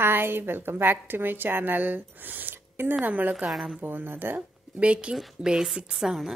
Hi welcome back to my channel ഇന്ന് നമ്മൾ കാണാൻ പോകുന്നത് ബേക്കിംഗ് ബേസിക്സ് ആണ്.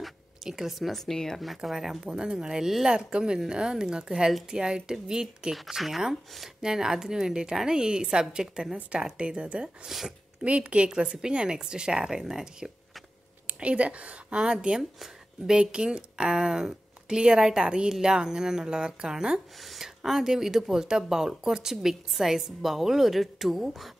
ഈ ക്രിസ്മസ് ന്യൂ ഇയറിനൊക്കെ വരാൻ പോകുന്നത് നിങ്ങളെല്ലാവർക്കും ഇന്ന് നിങ്ങൾക്ക് ഹെൽത്തി ആയിട്ട് വീറ്റ് കേക്ക് ചെയ്യാം. ഞാൻ അതിന് വേണ്ടിയിട്ടാണ് ഈ സബ്ജക്റ്റ് തന്നെ സ്റ്റാർട്ട് ചെയ്തത്. വീറ്റ് കേക്ക് റെസിപ്പി ഞാൻ നെക്സ്റ്റ് ഷെയർ ചെയ്യുന്നതായിരിക്കും. ഇത് ആദ്യം ബേക്കിംഗ് ക്ലിയർ ആയിട്ട് അറിയില്ല അങ്ങനെയുള്ളവർക്കാണ് ആദ്യം ഇതുപോലത്തെ ബൗൾ. കുറച്ച് ബിഗ് സൈസ് ബൗൾ ഒരു ടു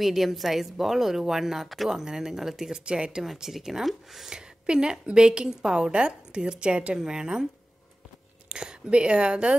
മീഡിയം സൈസ് ബൗൾ ഒരു വൺ ഓർ ടു അങ്ങനെ നിങ്ങൾ തീർച്ചയായിട്ടും വച്ചിരിക്കണം. പിന്നെ ബേക്കിംഗ് പൗഡർ തീർച്ചയായിട്ടും വേണം. അത്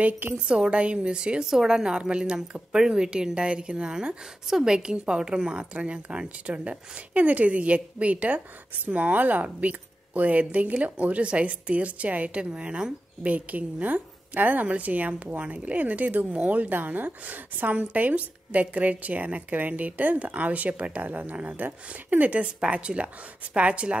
ബേക്കിംഗ് സോഡയും യൂസ് ചെയ്യും. സോഡ നോർമലി നമുക്ക് എപ്പോഴും വീട്ടിൽ ഉണ്ടായിരിക്കുന്നതാണ്. സോ ബേക്കിംഗ് പൗഡർ മാത്രം ഞാൻ കാണിച്ചിട്ടുണ്ട്. എന്നിട്ട് ഇത് egg beater small or big ഏതെങ്കിലും ഒരു സൈസ് തീർച്ചയായിട്ടും വേണം ബേക്കിങ്ങിന് അത് നമ്മൾ ചെയ്യാൻ പോവുകയാണെങ്കിൽ എന്നിട്ട് ഇത് മോൾഡാണ് സംടൈംസ് ഡെക്കറേറ്റ് ചെയ്യാനൊക്കെ വേണ്ടിയിട്ട് ആവശ്യപ്പെട്ടാലോ എന്നാണത്. എന്നിട്ട് സ്പാച്ചുല സ്പാച്ചുല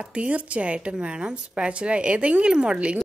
തീർച്ചയായിട്ടും വേണം. സ്പാച്ചുല ഏതെങ്കിലും മോഡലിങ്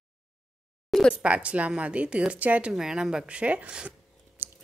സ്പാച്ചുല മതി. തീർച്ചയായിട്ടും വേണം. പക്ഷേ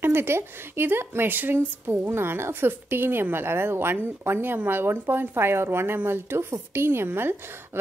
എന്നിട്ട് ഇത് മെഷറിങ് സ്പൂണാണ് ഫിഫ്റ്റീൻ എം എൽ അതായത് one one M L one point five or one M L to fifteen M L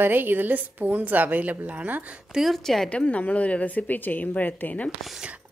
വരെ ഇതിൽ സ്പൂൺസ് അവൈലബിൾ ആണ്. തീർച്ചയായിട്ടും നമ്മളൊരു റെസിപ്പി ചെയ്യുമ്പോഴത്തേനും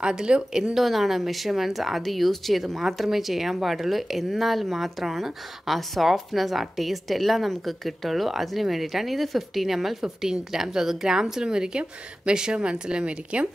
അതിൽ എന്തോന്നാണ് മെഷർമെന്റ്സ് അത് യൂസ് ചെയ്ത് മാത്രമേ ചെയ്യാൻ പാടുള്ളൂ. എന്നാൽ മാത്രമാണ് ആ സോഫ്റ്റ്നെസ് ആ ടേസ്റ്റ് എല്ലാം നമുക്ക് കിട്ടുള്ളൂ. അതിന് വേണ്ടിയിട്ടാണ് ഇത് fifteen M L fifteen grams അത് ഗ്രാംസിലും ഇരിക്കും മെഷർമെന്റ്സിലും ഇരിക്കും.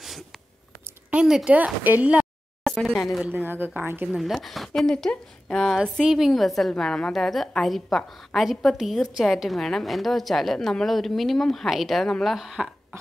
എന്നിട്ട് എല്ലാ ഞാനിതിൽ നിങ്ങൾക്ക് കാണിക്കുന്നുണ്ട്. എന്നിട്ട് സീവിങ് വെസൽ വേണം. അതായത് അരിപ്പ. അരിപ്പ തീർച്ചയായിട്ടും വേണം. എന്താ വെച്ചാൽ നമ്മൾ ഒരു മിനിമം ഹൈറ്റ് അതായത് നമ്മൾ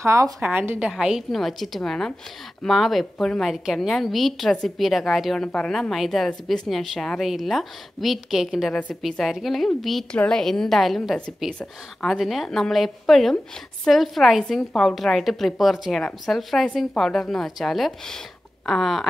ഹാഫ് ഹാൻഡിന്റെ ഹൈറ്റിന് വെച്ചിട്ട് വേണം മാവ് എപ്പോഴും അരിക്കാൻ. ഞാൻ വീറ്റ് റെസിപ്പിയുടെ കാര്യമാണ് പറയുന്നത് മൈദ റെസിപ്പീസ് ഞാൻ ഷെയർ ചെയ്യില്ല. വീറ്റ് കേക്കിന്റെ റെസിപ്പീസ് ആയിരിക്കും. അല്ലെങ്കിൽ വീട്ടിലുള്ള എന്തായാലും റെസിപ്പീസ് അതിന് നമ്മൾ എപ്പോഴും സെൽഫ് റൈസിങ് പൗഡറായിട്ട് പ്രിപ്പയർ ചെയ്യണം. സെൽഫ് റൈസിങ് പൗഡർ എന്ന് വെച്ചാൽ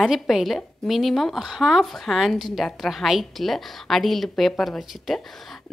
അരിപ്പയിൽ മിനിമം ഹാഫ് ഹാൻഡിന്റെ അത്ര ഹൈറ്റിൽ അടിയിൽ പേപ്പർ വെച്ചിട്ട്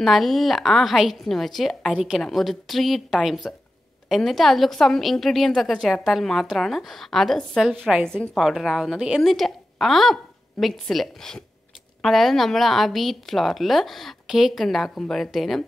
നല്ല ആ ഹൈറ്റിന് വെച്ച് അരിക്കണം. ഒരു ത്രീ ടൈംസ് എന്നിട്ട് അതിൽ സം ഇൻഗ്രീഡിയൻസ് ഒക്കെ ചേർത്താൽ മാത്രമാണ് അത് സെൽഫ് റൈസിങ് പൗഡർ ആവുന്നത്. എന്നിട്ട് ആ മിക്സിൽ അതായത് നമ്മൾ ആ വീറ്റ് ഫ്ലോറിൽ കേക്ക് ഉണ്ടാക്കുമ്പോഴത്തേനും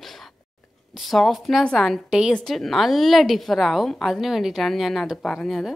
സോഫ്റ്റ്നെസ് ആൻഡ് ടേസ്റ്റ് നല്ല ഡിഫർ ആവും. അതിന് വേണ്ടിയിട്ടാണ് ഞാൻ അത് പറഞ്ഞത്.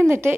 എന്നിട്ട്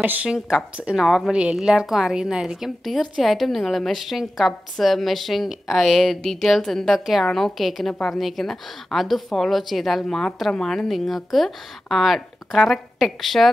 മെഷറിംഗ് കപ്സ് നോർമലി എല്ലാവർക്കും അറിയുന്നതായിരിക്കും. തീർച്ചയായിട്ടും നിങ്ങൾ മെഷറിംഗ് കപ്സ് മെഷറിംഗ് ഡീറ്റെയിൽസ് എന്തൊക്കെയാണോ കേക്കിന് പറഞ്ഞേക്കുന്നത് അത് ഫോളോ ചെയ്താൽ മാത്രമാണ് നിങ്ങൾക്ക് കറക്റ്റ് ടെക്സ്ചർ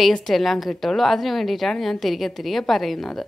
ടേസ്റ്റ് എല്ലാം കിട്ടുള്ളൂ. അതിന് വേണ്ടിയിട്ടാണ് ഞാൻ തിരികെ തിരികെ പറയുന്നത്.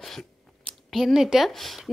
എന്നിട്ട്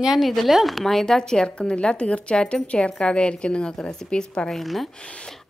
ഞാൻ ഇതിൽ മൈദ ചേർക്കുന്നില്ല. തീർച്ചയായിട്ടും ചേർക്കാതെ ആയിരിക്കും നിങ്ങൾക്ക് റെസിപ്പീസ് പറയുന്നത്.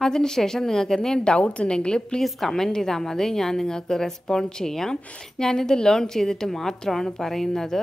അതിനുശേഷം നിങ്ങൾക്ക് എന്തെങ്കിലും ഡൗട്ട്സ് ഉണ്ടെങ്കിൽ പ്ലീസ് കമന്റ് ചെയ്താൽ മതി. ഞാൻ നിങ്ങൾക്ക് റെസ്പോണ്ട് ചെയ്യാം. ഞാനിത് ലേൺ ചെയ്തിട്ട് മാത്രമാണ് പറയുന്നത്.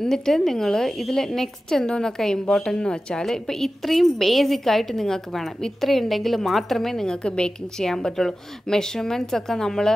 എന്നിട്ട് നിങ്ങൾ ഇതിൽ നെക്സ്റ്റ് എന്തോന്നൊക്കെ ഇമ്പോർട്ടന്റ് എന്ന് വെച്ചാൽ ഇപ്പോൾ ഇത്രയും ബേസിക് ആയിട്ട് നിങ്ങൾക്ക് വേണം. ഇത്രയും ഉണ്ടെങ്കിൽ മാത്രമേ നിങ്ങൾക്ക് ബേക്കിംഗ് ചെയ്യാൻ പറ്റുള്ളൂ. മെഷർമെന്റ്സ് ഒക്കെ നമ്മൾ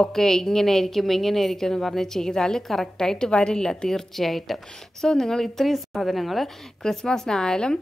ഓക്കെ ഇങ്ങനെ ആയിരിക്കും ഇങ്ങനെ ആയിരിക്കും എന്ന് പറഞ്ഞ് ചെയ്താൽ കറക്റ്റായിട്ട് വരില്ല തീർച്ചയായിട്ടും. സോ നിങ്ങൾ ഇത്രയും സാധനങ്ങൾ ക്രിസ്മസിനായാലും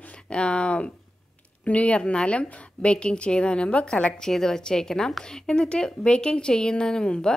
ന്യൂ ഇയർ ഇയറിനാലും ബേക്കിംഗ് ചെയ്യുന്നതിന് മുമ്പ് കളക്ട് ചെയ്ത് വെച്ചേക്കണം. എന്നിട്ട് ബേക്കിംഗ് ചെയ്യുന്നതിന് മുമ്പ്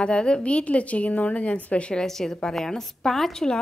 അതായത് വീട്ടിൽ ചെയ്യുന്നതുകൊണ്ട് ഞാൻ സ്പെഷ്യലൈസ് ചെയ്ത് പറയുകയാണ് സ്പാച്ചുല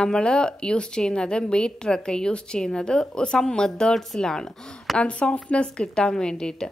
നമ്മൾ യൂസ് ചെയ്യുന്നത് ബേറ്ററൊക്കെ യൂസ് ചെയ്യുന്നത് സം മെത്തേഡ്സിലാണ് അത് സോഫ്റ്റ്നെസ് കിട്ടാൻ വേണ്ടിയിട്ട്.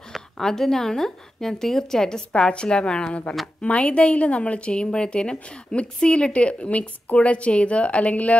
അതിനാണ് ഞാൻ തീർച്ചയായിട്ടും സ്പാച്ചുല വേണമെന്ന് പറഞ്ഞത്. മൈദയിൽ നമ്മൾ ചെയ്യുമ്പോഴത്തേനും മിക്സിയിലിട്ട് മിക്സ് കൂടെ ചെയ്ത് അല്ലെങ്കിൽ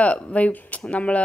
നമ്മൾ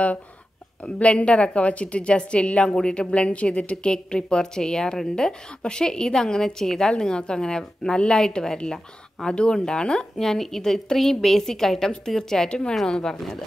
ബ്ലെൻഡറൊക്കെ വെച്ചിട്ട് ജസ്റ്റ് എല്ലാം കൂടിയിട്ട് ബ്ലെൻഡ് ചെയ്തിട്ട് കേക്ക് പ്രിപ്പയർ ചെയ്യാറുണ്ട്. പക്ഷേ ഇതങ്ങനെ ചെയ്താൽ നിങ്ങൾക്ക് അങ്ങനെ നല്ലതായിട്ട് വരില്ല. അതുകൊണ്ടാണ് ഞാൻ ഇത് ഇത്രയും ബേസിക് ഐറ്റംസ് തീർച്ചയായിട്ടും വേണമെന്ന് പറഞ്ഞത്.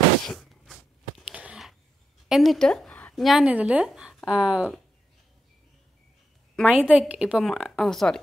എന്നിട്ട് ഞാനിതിൽ മൈദ ഇപ്പം സോറി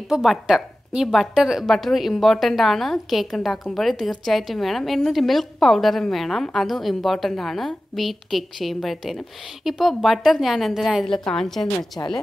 ഇപ്പോൾ ബട്ടർ ഈ ബട്ടർ ബട്ടർ ഇമ്പോർട്ടന്റ് ആണ് കേക്ക് ഉണ്ടാക്കുമ്പോൾ തീർച്ചയായിട്ടും വേണം. എന്നിട്ട് മിൽക്ക് പൗഡറും വേണം. അതും ഇമ്പോർട്ടന്റ് ആണ് വീറ്റ് കേക്ക് ചെയ്യുമ്പോഴത്തേനും. ഇപ്പോൾ ബട്ടർ ഞാൻ എന്തിനാണ് ഇതിൽ കാണിച്ചതെന്ന് വെച്ചാൽ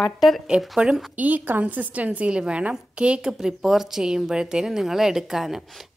ബട്ടർ എപ്പോഴും ഈ കൺസിസ്റ്റൻസിയിൽ വേണം കേക്ക് പ്രിപ്പയർ ചെയ്യുമ്പോഴത്തേനും നിങ്ങൾ എടുക്കാൻ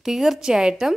തീർച്ചയായിട്ടും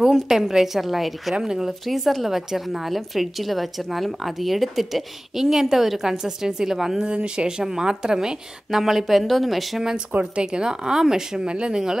റൂം ടെമ്പറേച്ചറിലായിരിക്കണം. നിങ്ങൾ ഫ്രീസറിൽ വച്ചിരുന്നാലും ഫ്രിഡ്ജിൽ വച്ചിരുന്നാലും അത് എടുത്തിട്ട് ഇങ്ങനത്തെ ഒരു കൺസിസ്റ്റൻസിയിൽ വന്നതിന് ശേഷം മാത്രമേ നമ്മളിപ്പോൾ എന്തോന്ന് മെഷർമെന്റ്സ് കൊടുത്തേക്കുന്നോ ആ മെഷർമെന്റിൽ നിങ്ങൾ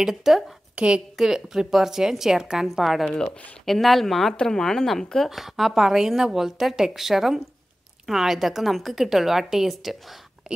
എടുത്ത് കേക്ക് പ്രിപ്പയർ ചെയ്യാൻ ചേർക്കാൻ പാടുള്ളൂ. എന്നാൽ മാത്രമാണ് നമുക്ക് ആ പറയുന്ന പോലത്തെ ടെക്സ്ചറും ഇതൊക്കെ നമുക്ക് കിട്ടുള്ളൂ ആ ടേസ്റ്റ്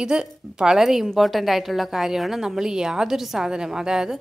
ഇത് വളരെ ഇമ്പോർട്ടന്റ് ആയിട്ടുള്ള കാര്യമാണ്. നമ്മൾ യാതൊരു സാധനം അതായത്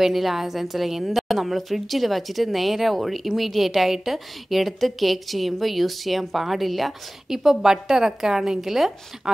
വെനില എസൻസിൽ എന്തോ നമ്മൾ ഫ്രിഡ്ജിൽ വച്ചിട്ട് നേരെ ഇമ്മീഡിയറ്റ് ആയിട്ട് എടുത്ത് കേക്ക് ചെയ്യുമ്പോൾ യൂസ് ചെയ്യാൻ പാടില്ല. ഇപ്പോൾ ബട്ടറൊക്കെ ആണെങ്കിൽ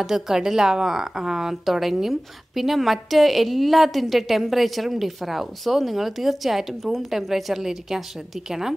അത് കടലാവാൻ തുടങ്ങും. പിന്നെ മറ്റ് എല്ലാത്തിന്റെ ടെമ്പറേച്ചറും ഡിഫർ ആവും. സോ നിങ്ങൾ തീർച്ചയായിട്ടും റൂം ടെമ്പറേച്ചറിൽ ഇരിക്കാൻ ശ്രദ്ധിക്കണം.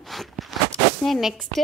ഞാൻ നെക്സ്റ്റ്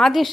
ആദ്യം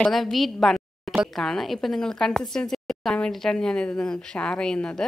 പോകുന്ന വീറ്റ് ബൺ കേക്കാണ് ഇപ്പം നിങ്ങൾ കൺസിസ്റ്റൻസി കാണാൻ വേണ്ടിയിട്ടാണ് ഞാനിത് നിങ്ങൾക്ക് ഷെയർ ചെയ്യുന്നത്.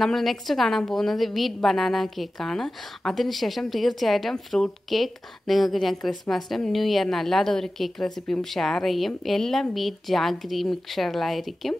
നമ്മൾ നെക്സ്റ്റ് കാണാൻ പോകുന്നത് വീറ്റ് ബനാന കേക്കാണ് അതിനുശേഷം തീർച്ചയായിട്ടും ഫ്രൂട്ട് കേക്ക് നിങ്ങൾക്ക് ഞാൻ ക്രിസ്മസിനും ന്യൂ ഇയറിനും അല്ലാതെ ഒരു കേക്ക് റെസിപ്പിയും ഷെയർ ചെയ്യും. എല്ലാം വീറ്റ് ജാഗ്രി മിക്സറിലായിരിക്കും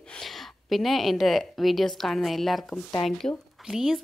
പിന്നെ എന്റെ വീഡിയോസ് കാണുന്ന എല്ലാവർക്കും താങ്ക് യു പ്ലീസ്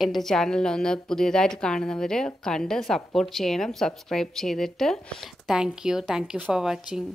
എന്റെ ചാനലിനൊന്ന് പുതിയതായിട്ട് കാണുന്നവർ കണ്ട് സപ്പോർട്ട് ചെയ്യണം സബ്സ്ക്രൈബ് ചെയ്തിട്ട്. Thank you thank you for watching